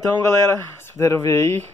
então galera, se puderam ver aí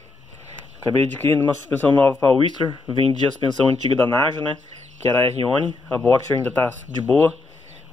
Acabei adquirindo uma suspensão nova para a Whistler Vendi a suspensão antiga da Naja, né Que era a R-One, a Boxer ainda tá de boa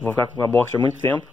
Vou ficar com a Boxer há muito tempo.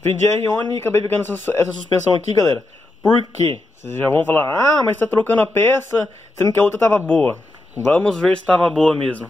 Vendi a R-One e acabei pegando essa, essa suspensão aqui, galera. Por quê? Vocês já vão falar, ah, mas tá trocando a peça Sendo que a outra tava boa. Vamos ver se tava boa mesmo.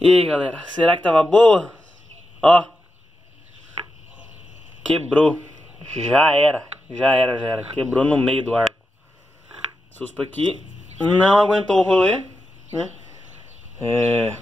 E aí galera, será que tava boa? Ó Quebrou Já era já era, já era. Quebrou no meio do arco. Suspa aqui. Não aguentou o rolê, né? É...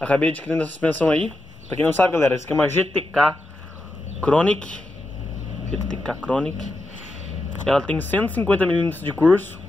Acabei adquirindo a suspensão aí. Pra quem não sabe, galera, isso aqui é uma GTK Chronic. GTK Chronic. Ela tem 150mm de curso,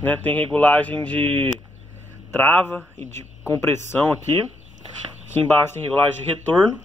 né? Tem regulagem de trava e de compressão aqui. Aqui embaixo tem regulagem de retorno.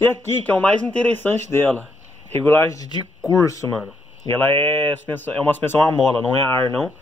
E aqui, que é o mais interessante dela, regulagem de curso, mano. E ela é, é uma suspensão a mola, não é ar, não.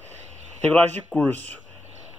Regulagem de curso.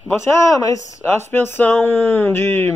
Você, ah, mas a suspensão de,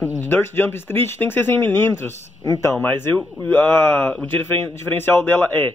de Dirt Jump Street tem que ser 100mm. Então, mas eu, a, o diferen, diferencial dela é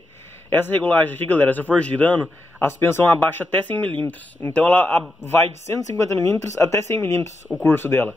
essa regulagem aqui, galera, se eu for girando, a suspensão abaixa até 100mm. Então ela vai de 150mm até 100mm o curso dela.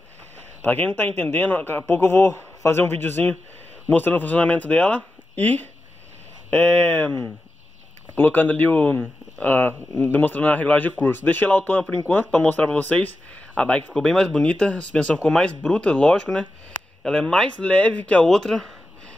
Pra quem não tá entendendo, daqui a pouco eu vou fazer um videozinho mostrando o funcionamento dela e é, colocando ali o demonstrando a regulagem de curso. Deixei lá o tona por enquanto para mostrar para vocês. A bike ficou bem mais bonita, a suspensão ficou mais bruta, lógico, né? Ela é mais leve que a outra,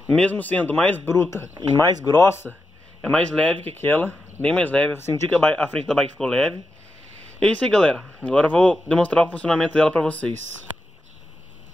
mesmo sendo mais bruta e mais grossa, é mais leve que aquela, bem mais leve. Eu senti que a, a frente da bike ficou leve. E é isso aí, galera. Agora eu vou demonstrar o funcionamento dela para vocês.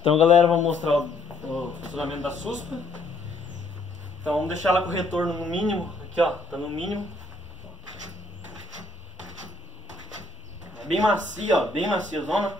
Então, galera, vou mostrar o, o funcionamento da suspa. Então vamos deixar ela com retorno no mínimo. Aqui ó, tá no mínimo. É bem macia, ó, bem macia zona.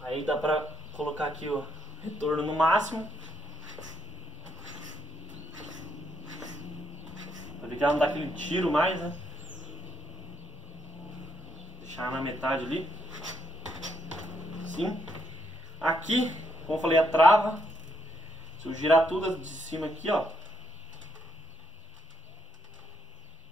Aí dá pra colocar aqui o retorno no máximo. Pra ver que ela não dá aquele tiro mais, né? Deixar na metade ali. Assim. Aqui, como eu falei, a trava se eu girar tudo de cima aqui, ó,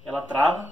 ela trava.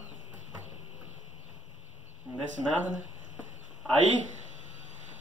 Não desce nada, né? Aí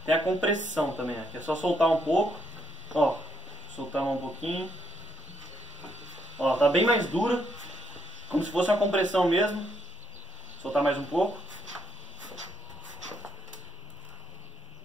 tem a compressão também, que é só soltar um pouco, ó, soltar um pouquinho. Ó, tá bem mais dura, como se fosse uma compressão mesmo. Soltar mais um pouco.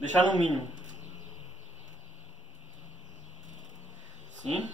Deixar no mínimo. Sim.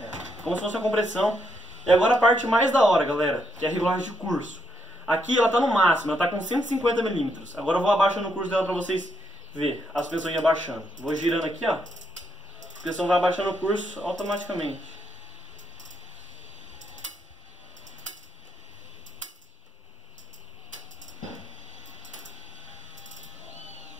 É, como se fosse uma compressão. E agora a parte mais da hora, galera, que é a regulagem de curso. Aqui ela tá no máximo, ela tá com 150 milímetros. Agora eu vou abaixando o curso dela pra vocês ver a suspensão ir abaixando. Vou girando aqui, ó. A suspensão vai abaixando o curso automaticamente.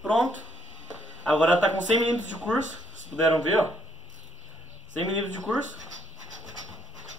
Pronto. Agora está com 100 milímetros de curso, se puderam ver, ó. 100 milímetros de curso.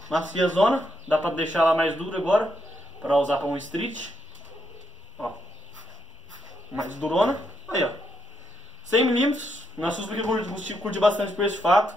Macia zona, dá para deixar ela mais dura agora, para usar para um street. Ó. Mais durona. Aí, ó. 100 milímetros. Na que curti, curti bastante por esse fato,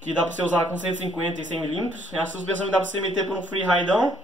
que dá para você usar com 150 e 100 milímetros. A suspensão que dá para você meter por um free raidão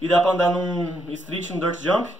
e dá para andar num street, num dirt jump.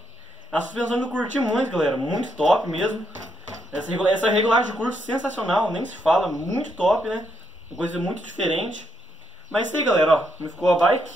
A suspensão eu curti muito, galera, muito top mesmo. Essa, essa regulagem de curso sensacional, nem se fala, muito top, né? Uma coisa muito diferente. Mas aí, galera, ó, como ficou a bike.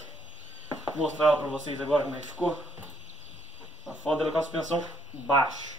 Vou mostrar ela pra vocês agora como é que ficou. A foda dela com a suspensão baixa.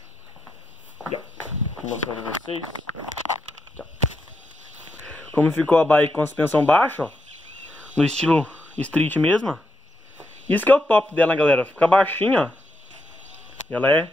Vou mostrar pra vocês. Como ficou a bike com a suspensão baixa, ó. No estilo street mesmo. Isso que é o top dela, galera. Fica baixinha, ó. Ela é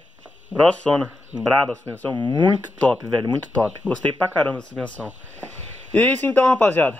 Grossona, braba a suspensão, muito top, velho, muito top. Gostei pra caramba da suspensão. E é isso então, rapaziada.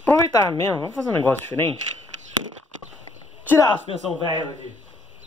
Aproveitar mesmo, vamos fazer um negócio diferente. Tirar a suspensão velha daqui.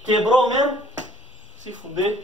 Quebrou mesmo? Se fuder.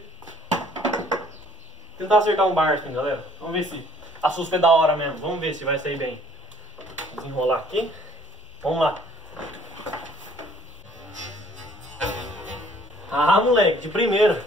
Tentar acertar um bar galera. Vamos ver se a suspe é da hora mesmo. Vamos ver se vai sair bem. Desenrolar aqui. Vamos lá. Ah, moleque, de primeira.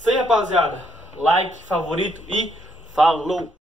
Isso aí, rapaziada. Like, favorito e falou!